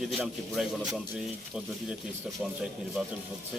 যে দিলাম ত্রিপুরায় গণতান্ত্রিক পদ্ধতিতে তিস্তর পঞ্চায়েত নির্বাচন হচ্ছে।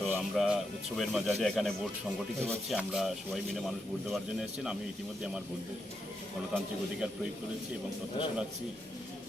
তো আমরা উৎসবের মাঝে এখানে ভোট সংগঠিত হচ্ছে। আমরা সবাই মিলে মানুষ ভোট দেওয়ার জন্য এসেছেন। আমি ইতিমধ্যে আমার ভোট গণতান্ত্রিক অধিকার প্রয়োগ করেছি এবং প্রত্যাশা রাখছি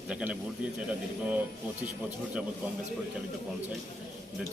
যেখানে ভোট দিয়েছে এটা দীর্ঘ পঁচিশ বছর যাবৎ কংগ্রেস পরিচালিত পঞ্চায়েত।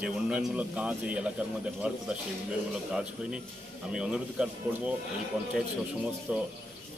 যে উন্নয়নমূলক কাজ এই এলাকার মধ্যে হওয়ার কথা, সেই উন্নয়নমূলক কাজ হয়নি। আমি অনুরোধ করব এই পঞ্চায়েত সমস্ত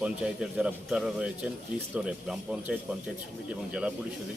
পঞ্চায়েতের যারা ভোটাররা রয়েছেন ত্রিস্তরে গ্রাম পঞ্চায়েত পঞ্চায়েত সমিতি এবং জেলা পরিষদে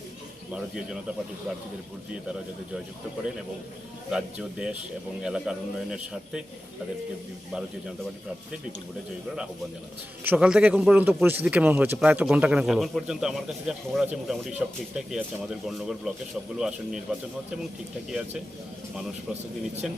ভারতীয় জনতা পার্টির প্রার্থীদের ভোট দিয়ে তারা যাতে জয়যুক্ত করেন এবং রাজ্য দেশ এবং এলাকার উন্নয়নের স্বার্থে তাদেরকে ভারতীয় জনতা পার্টির প্রার্থীদের বিপুল ভোটে জয়ী করার আহ্বান জানাচ্ছি। সকাল থেকে এখন পর্যন্ত পরিস্থিতি কেমন হয়েছে? প্রায় তো ঘণ্টা কেন এখন পর্যন্ত আমার কাছে যা খবর আছে মোটামুটি সব ঠিকঠাকই আছে। আমাদের গণ্ডগোল ব্লকে সবগুলো আসন নির্বাচন হচ্ছে এবং ঠিকঠাকই আছে। মানুষ প্রস্তুতি নিচ্ছেন।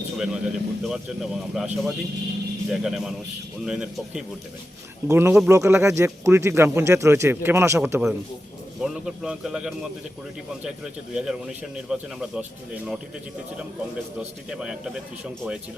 উৎসবের মাঝে ভোট দেওয়ার জন্য এবং আমরা আশাবাদী এখানে মানুষ উন্নয়নের পক্ষেই ভোট দেবেন। গুরুনগর ব্লক এলাকায় যে কুড়িটি গ্রাম পঞ্চায়েত রয়েছে কেমন আশা করতে পারেন? বর্ণগর ব্লক এলাকার মধ্যে যে কুড়িটি পঞ্চায়েত রয়েছে দুই হাজার উনিশের নির্বাচনে আমরা দশটিতে নটিতে জিতেছিলাম কংগ্রেস দশটিতে এবং একটাতে ত্রিশঙ্ক হয়েছিল।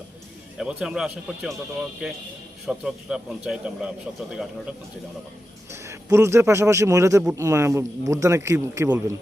এবছর আমরা আশা করছি অন্ততপক্ষে সতেরোটা পঞ্চায়েত আমরা সতেরো থেকে আঠারোটা পঞ্চায়েত আমরা পাবো। পুরুষদের পাশাপাশি মহিলাদের ভোটদানে কি কি বলবেন?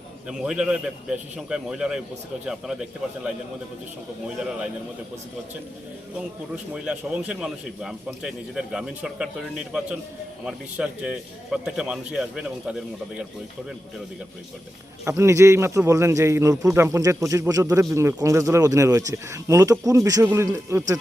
মহিলারা বেশি সংখ্যায় মহিলারাই উপস্থিত হচ্ছে। আপনারা দেখতে পাচ্ছেন লাইনের মধ্যে প্রচুর সংখ্যক মহিলারা লাইনের মধ্যে উপস্থিত হচ্ছেন। এবং পুরুষ মহিলা সব অংশের মানুষই। গ্রাম পঞ্চায়েত নিজেদের গ্রামীণ সরকার তৈরির নির্বাচন। আমার বিশ্বাস যে প্রত্যেকটা মানুষই আসবেন এবং তাদের মতাধিকার প্রয়োগ করবেন ভোটের অধিকার প্রয়োগ করবেন। আপনি নিজেই মাত্র বললেন যে এই নূরপুর গ্রাম পঞ্চায়েত পঁচিশ বছর ধরে কংগ্রেস দলের অধীনে রয়েছে। মূলত কোন বিষয়গুলি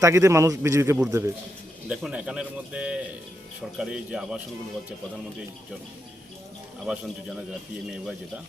তাগিদে মানুষ বিজেপিকে ভোট দেবে? দেখুন, এখানের মধ্যে সরকারি যে আবাসনগুলো হচ্ছে, প্রধানমন্ত্রী আবাসন যোজনা যেটা পিএমএওয়াই যেটা,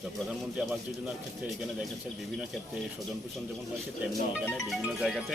তো প্রধানমন্ত্রী আবাস যোজনার ক্ষেত্রে এখানে দেখেছে বিভিন্ন ক্ষেত্রে স্বজন পোষণ যেমন হয়েছে, তেমনি এখানে বিভিন্ন জায়গাতে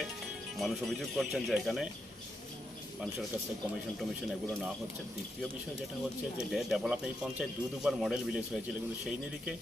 মানুষ অভিযোগ করছেন যে এখানে মানুষের কাছ থেকে কমিশন টমিশন এগুলো না হচ্ছে। দ্বিতীয় বিষয় যেটা হচ্ছে যে ডেভেলপমেন্ট এই পঞ্চায়েত দু দুবার মডেল ভিলেজ হয়েছিল, কিন্তু সেই নিরিখে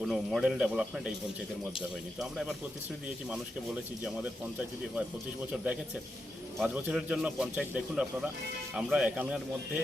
কোনো মডেল ডেভেলপমেন্ট এই পঞ্চায়েতের মধ্যে হয়নি। তো আমরা এবার প্রতিশ্রুতি দিয়েছি, মানুষকে বলেছি যে, আমাদের পঞ্চায়েত যদি হয়, পঁচিশ বছর দেখেছেন, পাঁচ বছরের জন্য পঞ্চায়েত দেখুন আপনারা, আমরা একান্নের মধ্যে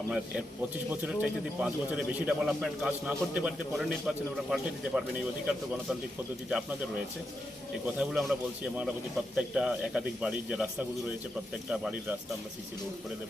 আমরা এর পঁচিশ বছরের চাই যদি পাঁচ বছরের বেশি ডেভেলপমেন্ট কাজ না করতে পারতে পরের নির্বাচনে আমরা পাল্টে দিতে পারবেন এই অধিকার তো গণতান্ত্রিক পদ্ধতিতে আপনাদের রয়েছে। এই কথাগুলো আমরা বলছি আমরা বলছি প্রত্যেকটা একাধিক বাড়ির যে রাস্তাগুলো রয়েছে, প্রত্যেকটা বাড়ির রাস্তা আমরা সিসি রোড করে দেবো।